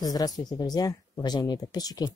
Здравствуйте, друзья, уважаемые подписчики.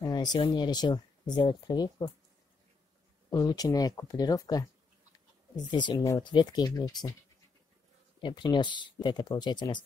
Э, сегодня я решил сделать прививку. Улучшенная купулировка. Здесь у меня вот ветки имеются. Я принес, это получается у нас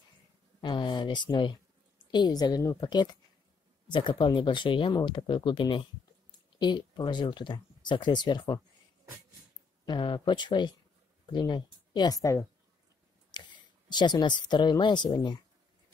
э, весной. И завернул пакет, закопал небольшую яму вот такой глубиной и положил туда. Закрыл сверху э, почвой, глиной и оставил. Сейчас у нас 2 мая сегодня.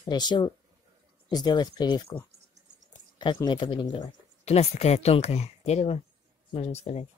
Решил сделать прививку. Как мы это будем делать? У нас такая тонкое дерево, можно сказать,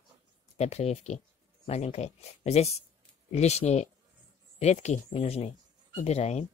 для прививки. Маленькое. Но здесь лишние ветки не нужны. Убираем.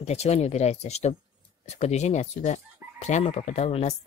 Для чего они убираются? Чтобы звуковдвижение отсюда прямо попадало у нас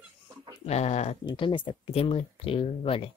а, на то место, где мы прививали.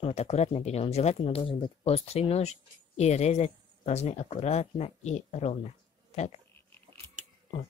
Вот, аккуратно берем. Желательно должен быть острый нож и резать должны аккуратно и ровно. Так. Вот.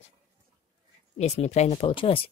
Если неправильно получилось,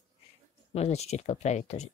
можно чуть-чуть поправить тоже.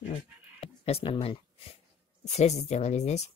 Вот. Сейчас нормально. Срез сделали здесь.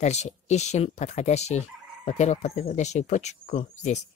Дальше ищем подходящий, во-первых, подходящую почку здесь,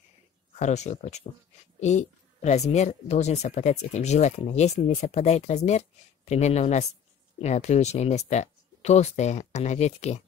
хорошую почку. И размер должен совпадать с этим, желательно. Если не совпадает размер, примерно у нас э, привычное место толстое, а на ветке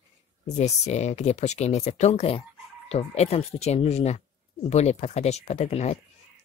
здесь, э, где почка имеется тонкая, то в этом случае нужно более подходящую подогнать.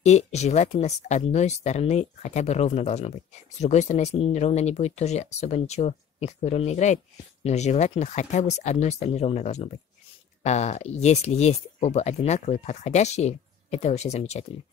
И желательно с одной стороны хотя бы ровно должно быть. С другой стороны, если ровно не будет, тоже особо ничего, никакой роли не играет. Но желательно хотя бы с одной стороны ровно должно быть. А если есть оба одинаковые, подходящие, это вообще замечательно.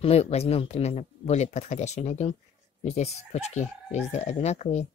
Мы возьмем примерно более подходящую, найдем. Здесь почки везде одинаковые.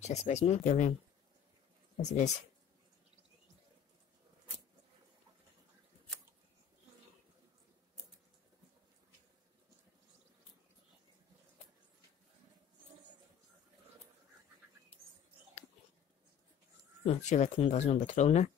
Сейчас возьму, делаем здесь. Ну, желательно должно быть ровно.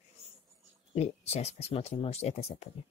И сейчас посмотрим, может это совпадет.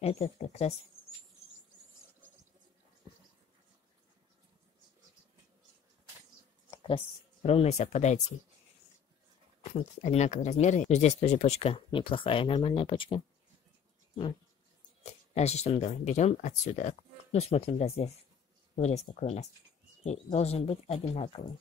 Этот как раз как раз ровно совпадает с ним. Вот, одинаковые размеры. Но здесь тоже почка неплохая, нормальная почка. Вот. Дальше что мы делаем? Берем отсюда. Ну, смотрим, здесь вырез какой у нас. И должен быть одинаковый.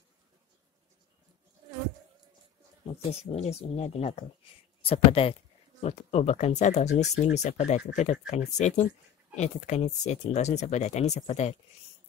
Вот здесь вырез у меня одинаковый. Совпадает. Вот оба конца должны с ними совпадать. Вот этот конец с этим, этот конец с этим должны совпадать. Они совпадают.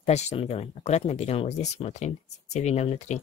Дальше что мы делаем? Аккуратно берем вот здесь, смотрим. Сердцевина внутри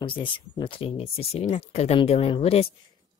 вот здесь внутри имеется сердцевина. Когда мы делаем вырез,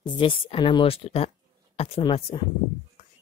здесь она может туда отломаться.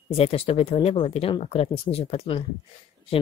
Из-за этого, чтобы этого не было, берем аккуратно снизу подложим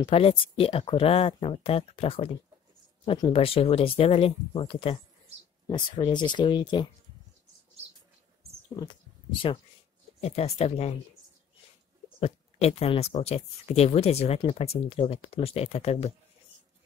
палец и аккуратно вот так проходим. Вот небольшой вырез сделали. Вот это у нас вырез, если видите. Вот. Все. Это оставляем. Вот это у нас получается, где вырез, желательно пальцем не трогать, потому что это как бы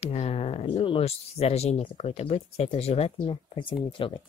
ну, может заражение какое-то быть, это желательно пальцем не трогать.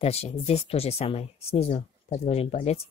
Дальше, здесь то же самое, снизу подложим палец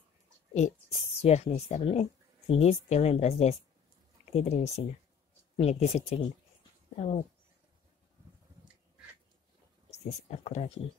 и с верхней стороны вниз делаем разрез, где древесина, или где сердцевина. А вот здесь аккуратно.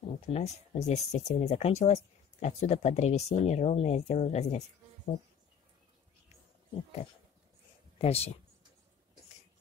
Вот у нас вот здесь сердцевина заканчивалась, отсюда по древесине ровно я сделаю разрез. Вот, вот так. Дальше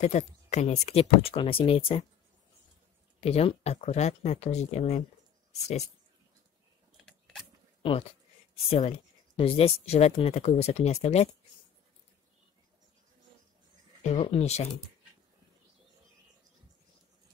этот конец, где почка у нас имеется, берем аккуратно, тоже делаем срез. Вот, сделали. Но здесь желательно такую высоту не оставлять. Его уменьшаем.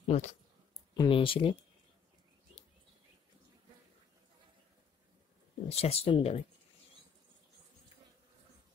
Вот, уменьшили. Сейчас что мы делаем?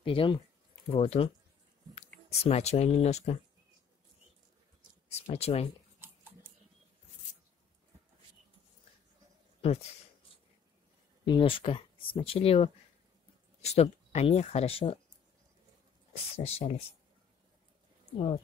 Берем воду, смачиваем немножко смачиваем. Вот. Немножко смочили его, чтобы они хорошо сращались. Вот.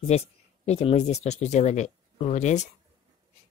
Здесь, видите, мы здесь то, что сделали вырез,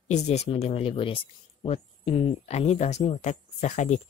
и здесь мы делали вырез. Вот они должны вот так заходить.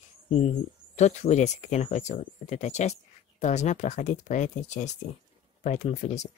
Тот вырез, где находится вот, вот эта часть, должна проходить по этой части, по этому вырезу.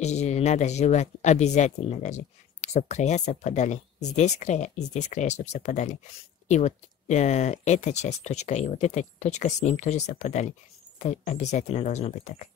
Надо желать обязательно даже, чтобы края совпадали. здесь края и здесь края, чтобы совпадали. И вот э, эта часть, точка, и вот эта точка с ним тоже совпадали. Это обязательно должно быть так.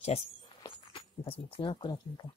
Сейчас посмотрю аккуратненько.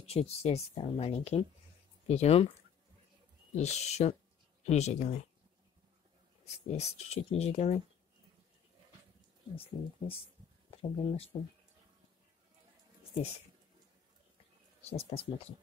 Чуть-чуть здесь стал маленьким. Берем, еще ниже делаем. Здесь чуть-чуть ниже делаем. Если здесь проблема, что здесь. Сейчас посмотрим.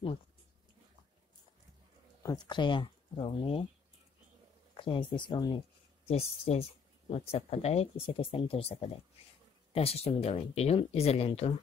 Вот. Края ровные. Края здесь ровные. Здесь, здесь вот совпадает. И с этой стороны тоже совпадает. Дальше что мы делаем? Берем изоленту.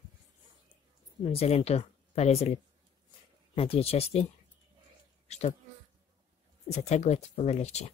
Ну, изоленту порезали на две части, чтобы затягивать было легче.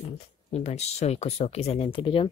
Вот. Небольшой кусок изоленты берем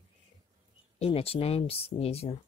и начинаем снизу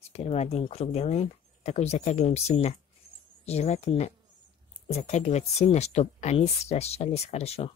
Сперва один круг делаем. Такой затягиваем сильно. Желательно затягивать сильно, чтобы они сращались хорошо.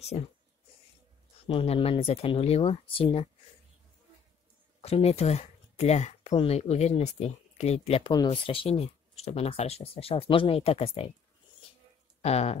Все. Мы нормально затянули его сильно. Кроме этого, для полной уверенности, для, для полного сращения, чтобы она хорошо сращалась, можно и так оставить. А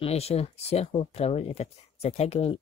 мы еще сверху проводим этот, затягиваем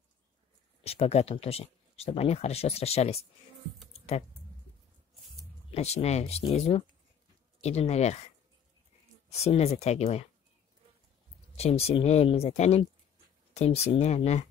шпагатом тоже, чтобы они хорошо сращались. Так, начинаю снизу, иду наверх. Сильно затягиваю. Чем сильнее мы затянем, тем сильнее она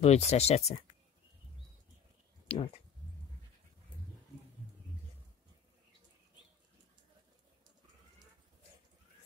будет сращаться. Вот.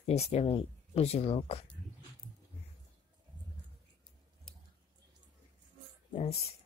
Здесь делаем узелок. Раз.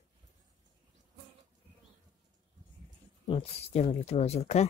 Вот сделали два узелка.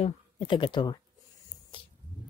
Все, это готово.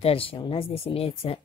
Дальше у нас здесь имеется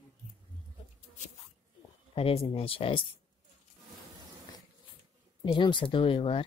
порезанная часть. Берем садовый вар.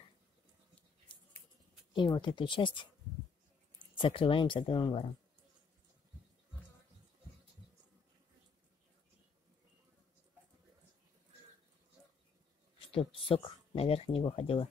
И вот эту часть закрываем садовым варом. Чтобы сок наверх не выходило.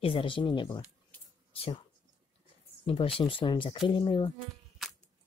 И заражения не было. Все небольшим слоем закрыли мы его.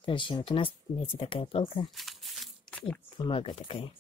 Дальше вот у нас имеется такая палка и бумага такая.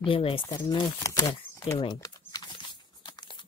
Белой стороной вверх делаем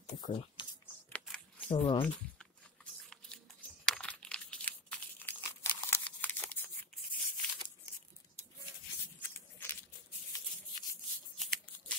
такой рулон.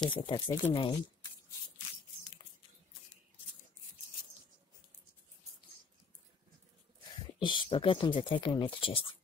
Вот так загинаем. Шпагатом затягиваем эту часть.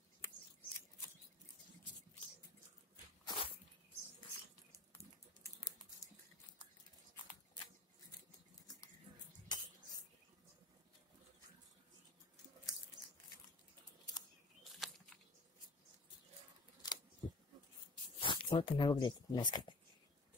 Вот она выглядит у нас как.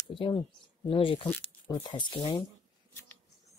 Идем ножиком вытаскиваем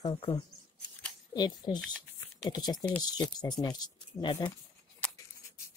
палку. Эту, эту часть тоже чуть-чуть размягчить надо.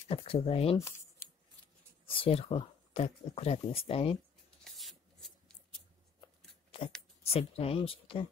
Открываем. Сверху так аккуратно ставим. Так, собираем что-то.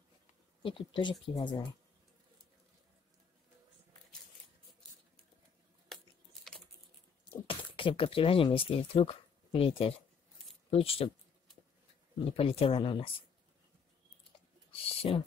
И тут тоже привязываем. Крепко привяжем, если вдруг ветер будет, чтобы не полетело на нас. Все.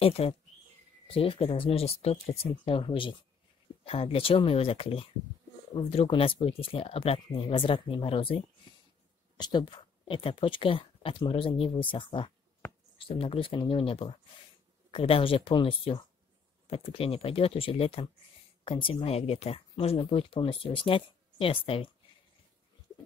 Эта прививка должна же стопроцентно выжить. А для чего мы его закрыли? Вдруг у нас будет, если обратные, возвратные морозы, чтобы эта почка от мороза не высохла, чтобы нагрузка на него не было. Когда уже полностью потепление пойдет, уже летом, в конце мая где-то, можно будет полностью его снять и оставить.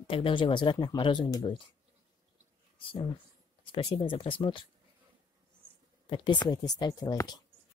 Тогда уже возвратных морозов не будет. Все. Спасибо за просмотр. Подписывайтесь, ставьте лайки.